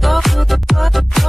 Off to the party.